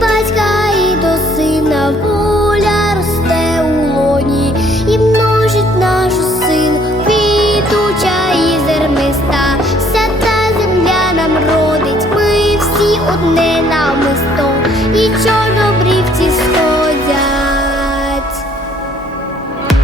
батька і до сина воля росте у лоні і множить наш син квітуча і зерниста. Вся та земля нам родить, ми всі одне на мисто, і чорнобрівці сходять,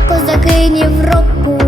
козаки Європу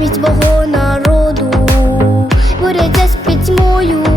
від свого народу боряться з пітьмою.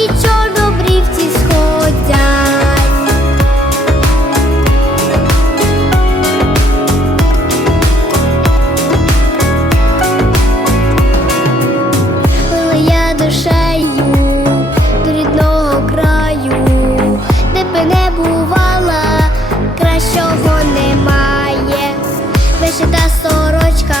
вишита сорочка.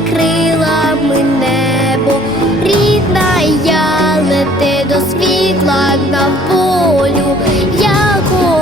крилами небо, рідна я лети до світла на полю, я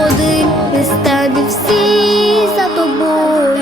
один не стану всі за тобою.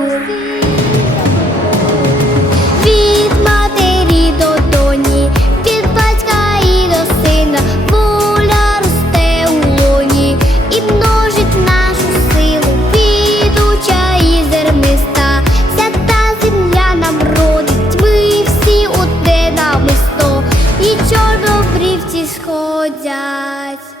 сходять.